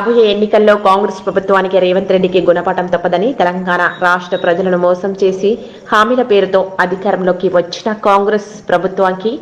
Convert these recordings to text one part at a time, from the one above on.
రాబోయే ఎన్నికల్లో కాంగ్రెస్ ప్రభుత్వానికి రేవంత్ రెడ్డికి గుణపాఠం తప్పదని తెలంగాణ రాష్ట్ర ప్రజలను మోసం చేసి హామీల పేరుతో అధికారంలోకి వచ్చిన కాంగ్రెస్ ప్రభుత్వానికి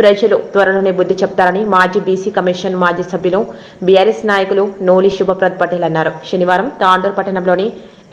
ప్రజలు త్వరలోనే బుద్ధి చెప్తారని మాజీ బీసీ కమిషన్ మాజీ సభ్యులు బీఆర్ఎస్ నాయకులు నోలి శుభప్రద్ పటేల్ అన్నారు. శనివారం తాండూర్ పట్టణంలోని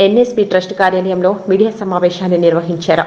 ఎన్ఎస్పీ ట్రస్ట్ కార్యాలయంలో మీడియా సమావేశాన్ని నిర్వహించారు.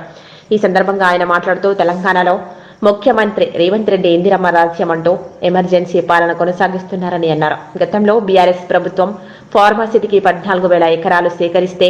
ఈ సందర్భంగా ఆయన మాట్లాడుతూ తెలంగాణలో ముఖ్యమంత్రి రేవంత్ రెడ్డి ఇందిరమ్మ రాజ్యం అంటూ ఎమర్జెన్సీ పాలన కొనసాగిస్తున్నారని అన్నారు. గతంలో బీఆర్ఎస్ ప్రభుత్వం ఫార్మాసిటీకి పద్నాలుగు వేల ఎకరాలు సేకరిస్తే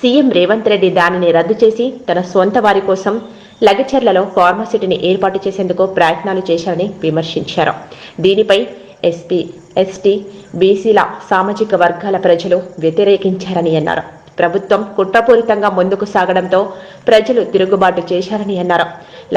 సీఎం రేవంత్ రెడ్డి దానిని రద్దు చేసి తన సొంత వారి కోసం లగచర్లలో ఫార్మాసిటీని ఏర్పాటు చేసేందుకు ప్రయత్నాలు చేశారని విమర్శించారు. దీనిపై ఎస్పీ ఎస్టీ బీసీల సామాజిక వర్గాల ప్రజలు వ్యతిరేకించారని అన్నారు. ప్రభుత్వం కుట్రపూరితంగా ముందుకు సాగడంతో ప్రజలు తిరుగుబాటు చేశారని అన్నారు.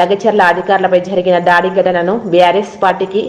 లగచర్ల అధికారులపై జరిగిన దాడి ఘటనను బీఆర్ఎస్ పార్టీకి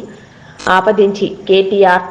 ఆపదించి కేటీఆర్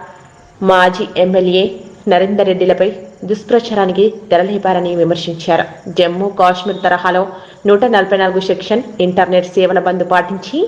మాజీ ఎమ్మెల్యే నరేందర్ రెడ్డిలపై దుష్ప్రచారానికి తెరలేపారని విమర్శించారు. జమ్మూ కాశ్మీర్ తరహాలో నూట నలభై నాలుగు సెక్షన్ ఇంటర్నెట్ సేవల బంద్ పాటించి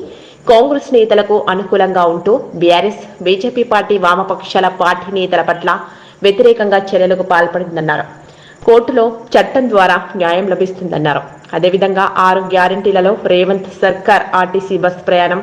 కాంగ్రెస్ నేతలకు అనుకూలంగా ఉంటూ బీఆర్ఎస్ బీజేపీ పార్టీ వామపక్షాల పార్టీ నేతల పట్ల వ్యతిరేకంగా చర్యలకు పాల్పడిందన్నారు. కోర్టులో చట్టం ద్వారా న్యాయం లభిస్తుందన్నారు. అదేవిధంగా ఆరు గ్యారంటీలలో రేవంత్ సర్కార్ ఆర్టీసీ బస్ ప్రయాణం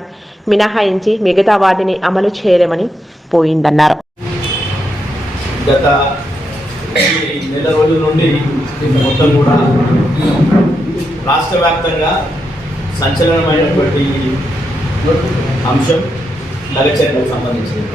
మినహాయించి మిగతా వాటిని అమలు చేయలేమని పోయిందన్నారు. గత నెల రోజుల నుండి మొత్తం కూడా రాష్ట్ర వ్యాప్తంగా సంచలనమైనటువంటి అంశం లగచర్లకు సంబంధించింది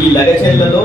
ఈ లగచర్లలో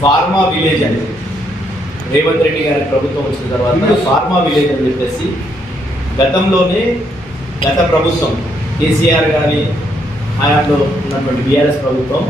ఫార్మా విలేజ్ అని రేవంత్ రెడ్డి గారి ప్రభుత్వం వచ్చిన తర్వాత ఫార్మా విలేజ్ అని చెప్పేసి గతంలోనే గత ప్రభుత్వం కేసీఆర్ గారి హయాంలో ఉన్నటువంటి బీఆర్ఎస్ ప్రభుత్వం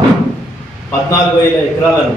పద్నాలుగు వేల ఎకరాలను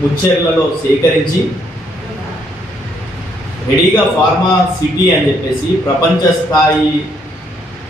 ముచ్చెర్లలో సేకరించి రెడీగా ఫార్మా సిటీ అని చెప్పేసి ప్రపంచ స్థాయి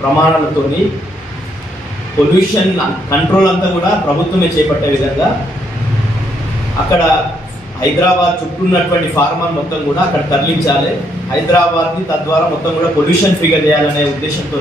ప్రమాణాలతోని పొల్యూషన్ కంట్రోల్ అంతా కూడా ప్రభుత్వమే చేపట్టే విధంగా అక్కడ హైదరాబాద్ చుట్టూ ఉన్నటువంటి ఫార్మాన్ మొత్తం కూడా అక్కడ తరలించాలి. హైదరాబాద్ని తద్వారా మొత్తం కూడా పొల్యూషన్ ఫ్రీగా చేయాలనే ఉద్దేశంతో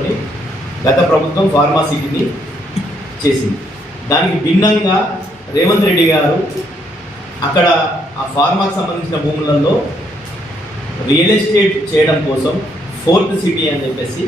గత ప్రభుత్వం ఫార్మా సిటీని చేసింది. దానికి భిన్నంగా రేవంత్ రెడ్డి గారు అక్కడ ఆ ఫార్మాకు సంబంధించిన భూములలో రియల్ ఎస్టేట్ చేయడం కోసం ఫోర్త్ సిటీ అని చెప్పేసి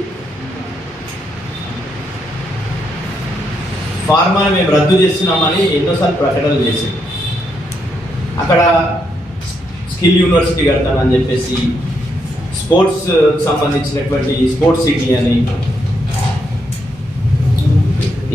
ఫార్మాని మేము రద్దు చేస్తున్నామని ఎన్నోసార్లు ప్రకటనలు చేసింది. అక్కడ స్కిల్ యూనివర్సిటీ కడతానని చెప్పేసి స్పోర్ట్స్ సంబంధించినటువంటి స్పోర్ట్స్ సిటీ అని.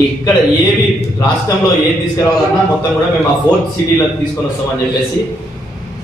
ఇక్కడ ఏవి రాష్ట్రంలో ఏది తీసుకురావాలన్నా మొత్తం కూడా మేము ఆ ఫోర్త్ సిటీలోకి తీసుకొని వస్తామని చెప్పేసి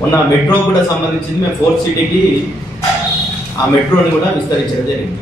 ఉన్న మెట్రో కూడా సంబంధించింది మేము ఫోర్త్ సిటీకి ఆ మెట్రోని కూడా విస్తరించడం జరిగింది.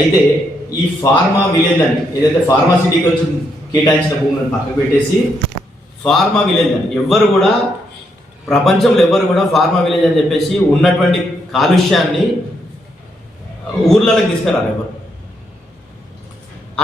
అయితే ఈ ఫార్మా విలేజ్ అని ఏదైతే ఫార్మా సిటీకి వచ్చి కేటాయించిన భూములను పక్కకు పెట్టేసి ఫార్మా విలేజ్ అని. ఎవ్వరు కూడా ప్రపంచంలో ఎవ్వరు కూడా ఫార్మా విలేజ్ అని చెప్పేసి ఉన్నటువంటి కాలుష్యాన్ని ఊర్లలోకి తీసుకురారు ఎవరు.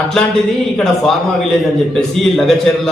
అట్లాంటిది ఇక్కడ ఫార్మా విలేజ్ అని చెప్పేసి లగచెర్ల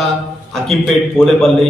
అకింపేట్ పూలేపల్లి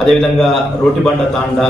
అదేవిధంగా రోటిబండ తాండ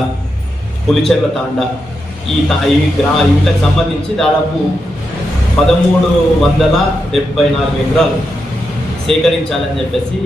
పులిచెర్ల తాండ ఈ తా ఈ గ్రా వీటికి సంబంధించి దాదాపు పదమూడు వందల డెబ్బై నాలుగు ఎకరాలు సేకరించాలని చెప్పేసి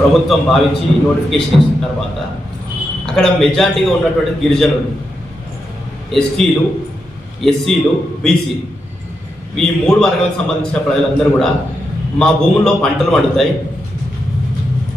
ప్రభుత్వం భావించి నోటిఫికేషన్ ఇచ్చిన తర్వాత అక్కడ మెజార్టీగా ఉన్నటువంటి గిరిజనులు ఎస్టీలు ఎస్సీలు బీసీలు ఈ మూడు వర్గాలకు సంబంధించిన ప్రజలందరూ కూడా మా భూముల్లో పంటలు పండుతాయి.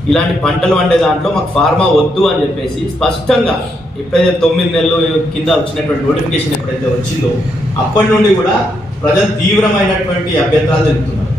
ఇలాంటి పంటలు వండే దాంట్లో మాకు ఫార్మా వద్దు అని చెప్పేసి స్పష్టంగా ఎప్పుడైతే తొమ్మిది నెలలు కింద వచ్చినటువంటి నోటిఫికేషన్ ఎప్పుడైతే వచ్చిందో అప్పటి నుండి కూడా ప్రజలు తీవ్రమైనటువంటి అభ్యంతరాలు తెలుపుతున్నారు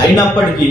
అయినప్పటికీ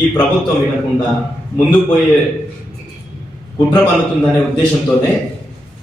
ఈ ప్రభుత్వం వినకుండా ముందుకు పోయే కుట్ర పన్నుతుందనే ఉద్దేశంతోనే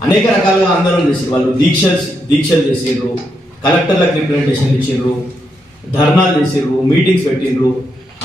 అనేక రకాలుగా ఆందోళన చేసారు వాళ్ళు దీక్షలు దీక్షలు చేసిండ్రు. కలెక్టర్లకు రిప్రజెంటేషన్ ఇచ్చిండ్రు. ధర్నాలు చేసిండ్రు. మీటింగ్స్ పెట్టిండ్రు.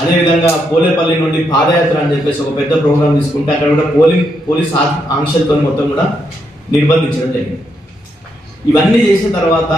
అదేవిధంగా పోలేపల్లి నుండి పాదయాత్ర అని చెప్పేసి ఒక పెద్ద ప్రోగ్రామ్ తీసుకుంటే అక్కడ కూడా పోలింగ్ పోలీస్ ఆంక్షలతో మొత్తం కూడా నిర్బంధించడం జరిగింది. ఇవన్నీ చేసిన తర్వాత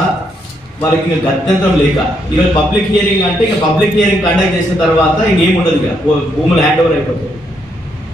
వాళ్ళకి ఇంకా గత్యంతరం లేక. ఈరోజు పబ్లిక్ హియరింగ్ అంటే ఇక పబ్లిక్ హియరింగ్ కండక్ట్ చేసిన తర్వాత ఇంకేం ఉండదు ఇక. భూములు హ్యాండ్ ఓవర్ అయిపోతాయి.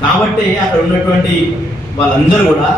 కాబట్టి అక్కడ ఉన్నటువంటి వాళ్ళందరూ కూడా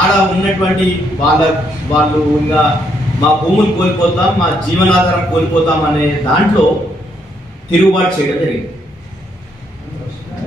ఆడ ఉన్నటువంటి వాళ్ళ వాళ్ళు ఇంకా మా భూములు కోల్పోతాం మా జీవనాధారం కోల్పోతాం అనే దాంట్లో తిరుగుబాటు చేయడం జరిగింది.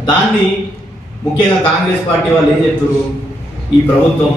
దాన్ని ముఖ్యంగా కాంగ్రెస్ పార్టీ వాళ్ళు ఏం చెప్తారు ఈ ప్రభుత్వం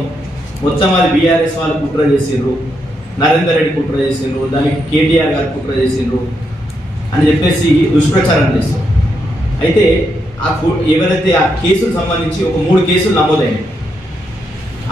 మొత్తం వాళ్ళు బీఆర్ఎస్ వాళ్ళు కుట్ర చేసిండ్రు నరేందర్ రెడ్డి కుట్ర చేసిండ్రు దానికి కేటీఆర్ గారు కుట్ర చేసిండ్రు అని చెప్పేసి దుష్ప్రచారం చేస్తారు. అయితే ఆ కు- ఎవరైతే ఆ కేసుకు సంబంధించి ఒక మూడు కేసులు నమోదైనాయి.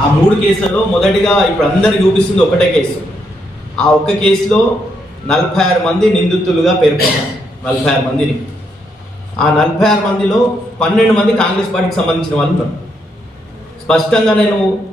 ఆ మూడు కేసులలో మొదటిగా ఇప్పుడు అందరికి చూపిస్తుంది ఒకటే కేసు. ఆ ఒక్క కేసులో నలభై ఆరు మంది నిందితులుగా పేర్కొన్నారు. నలభై ఆరు మందిని ఆ నలభై ఆరు మందిలో పన్నెండు మంది కాంగ్రెస్ పార్టీకి సంబంధించిన వాళ్ళు ఉన్నారు. స్పష్టంగా నేను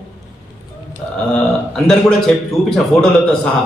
అందరు కూడా చెప్ చూపించిన ఫోటోలతో సహా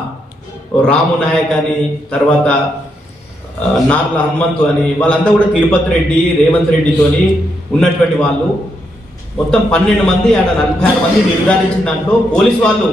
రాము నాయక్ అని తర్వాత నార్ల హనుమంతు అని వాళ్ళంతా కూడా తిరుపతి రెడ్డి రేవంత్ రెడ్డితోని ఉన్నటువంటి వాళ్ళు. మొత్తం పన్నెండు మంది ఆడ నలభై ఆరు మంది నిర్ధారించిన దాంట్లో పోలీస్ వాళ్ళు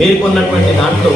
పేర్కొన్నటువంటి దాంట్లో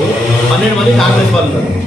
పన్నెండు మంది కాంగ్రెస్ వాళ్ళు ఉన్నారు.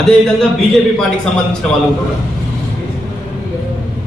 అదేవిధంగా బీజేపీ పార్టీకి సంబంధించిన వాళ్ళు కూడా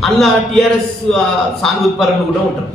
అలా టిఆర్ఎస్ సానుభూతి పరులు కూడా ఉంటారు.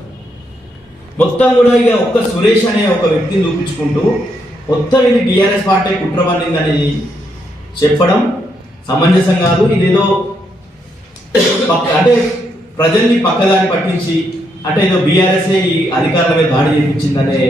మొత్తం కూడా ఇక ఒక్క సురేష్ అనే ఒక వ్యక్తిని చూపించుకుంటూ మొత్తం ఇది బీఆర్ఎస్ పార్టీ కుట్ర పడిందని చెప్పడం సమంజసం కాదు. ఇదేదో అంటే ప్రజల్ని పక్కదారి పట్టించి అంటే ఏదో బీఆర్ఎస్ ఈ అధికారులపై దాడి చేయించిందనే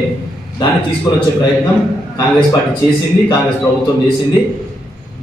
దాన్ని తీసుకొని వచ్చే ప్రయత్నం కాంగ్రెస్ పార్టీ చేసింది కాంగ్రెస్ ప్రభుత్వం చేసింది.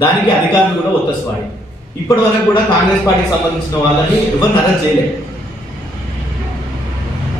దానికి అధికారులు కూడా ఒత్తస్వాడి ఇప్పటి వరకు కూడా కాంగ్రెస్ పార్టీకి సంబంధించిన వాళ్ళని ఎవరిని అరెస్ట్ చేయలేదు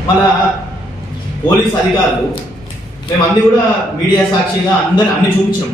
మన పోలీస్ అధికారులు మేము అన్ని కూడా మీడియా సాక్షిగా అందరు అన్ని చూపించాం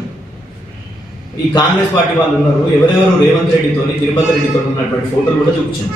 ఈ కాంగ్రెస్ పార్టీ వాళ్ళు ఉన్నారు ఎవరెవరు రేవంత్ రెడ్డితో తిరుపతి రెడ్డితో ఉన్నటువంటి ఫోటోలు కూడా చూపించాం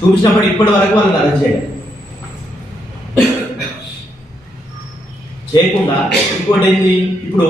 చూపించినప్పుడు ఇప్పటి వరకు వాళ్ళని అరెస్ట్ చేయాలి చేయకుండా ఇంకోటి ఏంది? ఇప్పుడు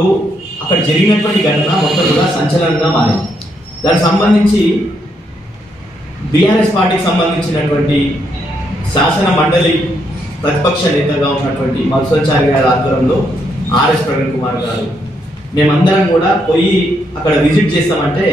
అక్కడ జరిగినటువంటి ఘటన మొత్తం కూడా సంచలనంగా మారింది. దానికి సంబంధించి బీఆర్ఎస్ పార్టీకి సంబంధించినటువంటి శాసన మండలి ప్రతిపక్ష నేతగా ఉన్నటువంటి మధుసూచారి గారి ఆధ్వర్యంలో ఆర్ఎస్ ప్రవీణ్ కుమార్ గారు మేమందరం కూడా పోయి అక్కడ విజిట్ చేస్తామంటే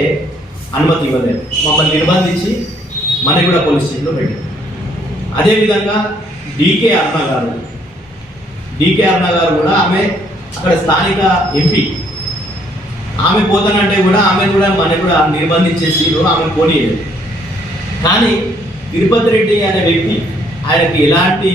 అనుమతి ఇవ్వలేదు. మమ్మల్ని నిర్బంధించి కూడా పోలీస్ స్టేషన్లో పెట్టారు. అదేవిధంగా డీకే అర్ణ గారు డీకే అర్ణ గారు కూడా ఆమె అక్కడ స్థానిక ఎంపీ. ఆమె పోతానంటే కూడా ఆమె కూడా మన కూడా నిర్బంధించేసి ఆమె పోనీయలేదు. కానీ తిరుపతి రెడ్డి అనే వ్యక్తి ఆయనకి ఎలాంటి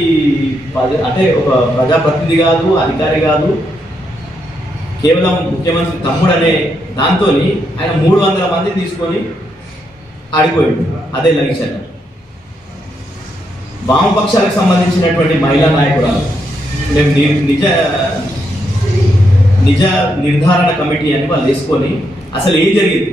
అంటే ఒక ప్రజాప్రతినిధి కాదు అధికారి కాదు కేవలం ముఖ్యమంత్రి తమ్ముడు అనే దాంతో ఆయన మూడు వందల మందిని తీసుకొని ఆడిపోయాడు. అదే లగిశారు వామపక్షాలకు సంబంధించినటువంటి మహిళా నాయకురాలు. మేము నిజ నిజ నిర్ధారణ కమిటీ అని వాళ్ళు వేసుకొని అసలు ఏం జరిగింది?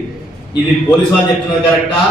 ఇది పోలీస్ వాళ్ళు చెప్తున్నది కరెక్టా?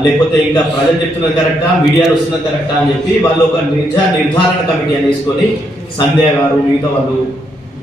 లేకపోతే ఇంకా ప్రజలు చెప్తున్నది కరెక్టా? మీడియాలో వస్తున్నది కరెక్టా అని చెప్పి వాళ్ళు ఒక నిజ నిర్ధారణ కమిటీ అని తీసుకొని సంధ్య గారు మిగతా వాళ్ళు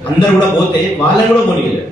అందరు కూడా పోతే వాళ్ళని కూడా పోనీయలేదు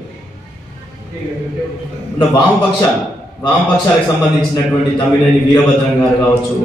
ఉన్న వామపక్షాలు వామపక్షాలకు సంబంధించినటువంటి తమిళని వీరభద్రం గారు కావచ్చు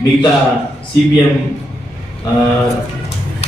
మిగతా CPM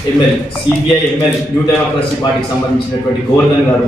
MLA CPI MLA New Democracy పార్టీకి సంబంధించినటువంటి గోవర్ధన్ గారు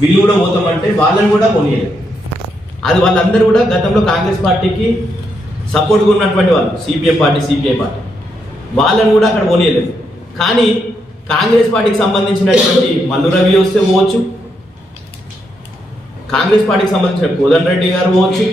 వీళ్ళు కూడా పోతామంటే వాళ్ళని కూడా కొనియలేదు అది వాళ్ళందరూ కూడా గతంలో కాంగ్రెస్ పార్టీకి సపోర్ట్గా ఉన్నటువంటి వాళ్ళు సిపిఎం పార్టీ సిపిఐ పార్టీ. వాళ్ళని కూడా అక్కడ పోనీయలేదు. కానీ కాంగ్రెస్ పార్టీకి సంబంధించినటువంటి మల్లు రవి వస్తే పోవచ్చు. కాంగ్రెస్ పార్టీకి సంబంధించిన కోదన్ రెడ్డి గారు పోవచ్చు.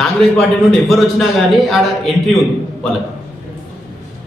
కాంగ్రెస్ పార్టీ నుండి ఎవరు వచ్చినా కానీ ఆడ ఎంట్రీ ఉంది వాళ్ళకి.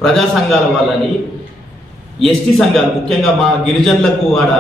ప్రజా సంఘాల వాళ్ళని ఎస్టీ సంఘాలు ముఖ్యంగా మా గిరిజనులకు ఆడ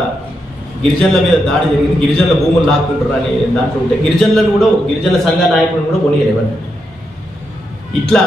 గిరిజనుల మీద దాడి జరిగింది. గిరిజనుల భూములు లాక్కుంటారు అని దాంట్లో ఉంటే గిరిజనులను కూడా గిరిజనుల సంఘ నాయకులను కూడా కొనియరు ఇట్లా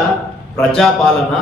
ప్రజాపాలన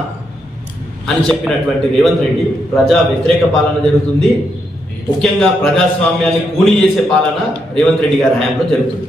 అని చెప్పినటువంటి రేవంత్ రెడ్డి ప్రజా వ్యతిరేక పాలన జరుగుతుంది. ముఖ్యంగా ప్రజాస్వామ్యాన్ని కూలి చేసే పాలన రేవంత్ రెడ్డి గారి హయాంలో జరుగుతుంది.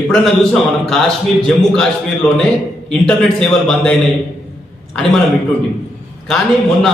ఎప్పుడన్నా చూసాం మనం కాశ్మీర్ జమ్మూ కాశ్మీర్లోనే ఇంటర్నెట్ సేవలు బంద్ అయినాయి అని మనం వింటుంటాం కానీ మొన్న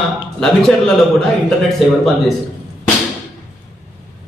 లభిచర్లలో కూడా ఇంటర్నెట్ సేవలు బంద్ చేశారు.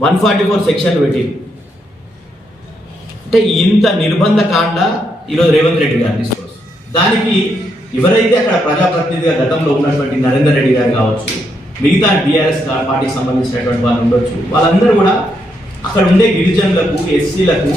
వన్ ఫార్టీ ఫోర్ సెక్షన్ పెట్టింది అంటే ఇంత నిర్బంధ కాండ ఈరోజు రేవంత్ రెడ్డి గారు తీసుకోవచ్చు. దానికి ఎవరైతే అక్కడ ప్రజాప్రతినిధిగా గతంలో ఉన్నటువంటి నరేందర్ రెడ్డి గారు కావచ్చు మిగతా బీఆర్ఎస్ పార్టీకి సంబంధించినటువంటి వాళ్ళు ఉండొచ్చు. వాళ్ళందరూ కూడా అక్కడ ఉండే గిరిజనులకు ఎస్సీలకు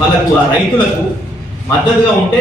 వాళ్ళకు ఆ రైతులకు మద్దతుగా ఉంటే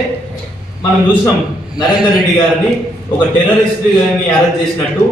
మనం చూసినాం నరేందర్ రెడ్డి గారిని ఒక టెర్రరిస్ట్ గారిని అరెస్ట్ చేసినట్టు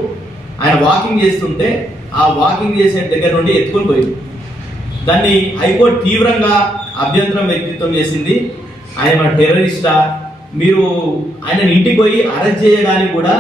ఆయన వాకింగ్ చేస్తుంటే ఆ వాకింగ్ చేసే దగ్గర నుండి ఎత్తుకొని పోయింది. దాన్ని హైకోర్టు తీవ్రంగా అభ్యంతరం వ్యక్తిత్వం చేసింది. ఆయన టెర్రరిస్టా. మీరు ఆయన ఇంటికి పోయి అరెస్ట్ చేయడానికి కూడా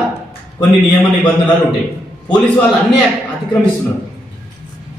కొన్ని నియమ నిబంధనలు ఉంటాయి. పోలీసు వాళ్ళు అన్నీ అతిక్రమిస్తున్నారు.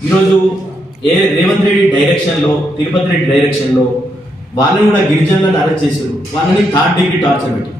ఈరోజు ఏ రేవంత్ రెడ్డి డైరెక్షన్లో తిరుపతి రెడ్డి డైరెక్షన్లో వాళ్ళని కూడా గిరిజనులను అరెస్ట్ చేశారు. వాళ్ళని థర్డ్ డిగ్రీ టార్చర్ పెట్టి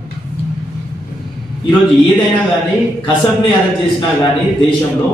ఈరోజు ఏదైనా కానీ కసబ్ని అరెస్ట్ చేసినా కానీ దేశంలో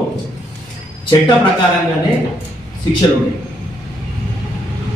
చట్ట ప్రకారంగానే శిక్షలు ఉన్నాయి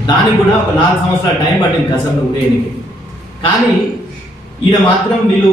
దానికి కూడా ఒక నాలుగు సంవత్సరాల టైం పట్టింది కసబ్ను ఉదయానికి. కానీ ఈయన మాత్రం వీళ్ళు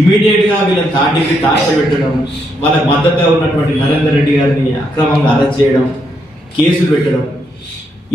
ఇమీడియట్గా వీళ్ళని తాటికి టార్చర్ పెట్టడం వాళ్ళకి మద్దతుగా ఉన్నటువంటి నరేందర్ రెడ్డి గారిని అక్రమంగా అరెస్ట్ చేయడం కేసులు పెట్టడం.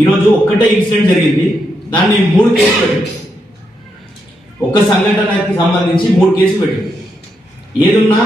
ఈరోజు ఒక్కటే ఇన్సిడెంట్ జరిగింది. దాన్ని మూడు కేసులు పెట్టింది. ఒక సంఘటనకి సంబంధించి మూడు కేసులు పెట్టింది. ఏదున్నా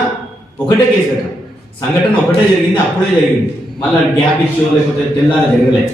ఒకటే కేసు పెట్టాం. సంఘటన ఒకటే జరిగింది అప్పుడే జరిగింది. మళ్ళీ గ్యాప్ ఇష్యూ లేకపోతే తెల్లారి జరగలేదు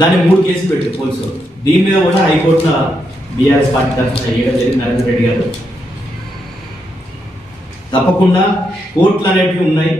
దాన్ని మూడు కేసులు పెట్టి పోలీసులు. దీని మీద కూడా హైకోర్టులో బీఆర్ఎస్ పార్టీ తరఫున వేయడం జరిగింది నరేంద్ర రెడ్డి గారు. తప్పకుండా కోర్టులు అనేటివి ఉన్నాయి.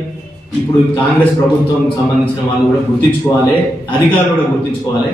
ఇప్పుడు కాంగ్రెస్ ప్రభుత్వం సంబంధించిన వాళ్ళు కూడా గుర్తించుకోవాలి అధికారులు కూడా గుర్తించుకోవాలి.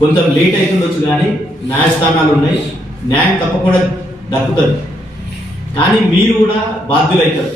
కొంచెం లేట్ అవుతుండొచ్చు కానీ న్యాయస్థానాలు ఉన్నాయి. న్యాయం తప్పకుండా దక్కుతుంది. కానీ మీరు కూడా బాధ్యులవుతారు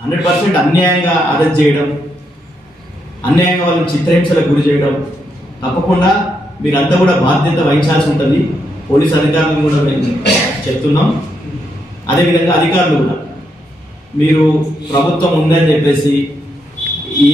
హండ్రెడ్ పర్సెంట్ అన్యాయంగా అరెస్ట్ చేయడం అన్యాయంగా వాళ్ళని చిత్రహింసలకు గురి చేయడం తప్పకుండా మీరంతా కూడా బాధ్యత వహించాల్సి ఉంటుంది. పోలీస్ అధికారులను కూడా మేము చెప్తున్నాం. అదేవిధంగా అధికారులు కూడా మీరు ప్రభుత్వం ఉందని చెప్పేసి ఈ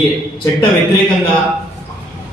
చట్ట వ్యతిరేకంగా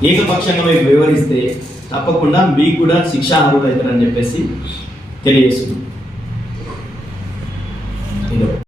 ఏకపక్షంగా మీరు వివరిస్తే తప్పకుండా మీకు కూడా శిక్ష అర్హులవుతారని చెప్పేసి తెలియజేస్తున్నాం.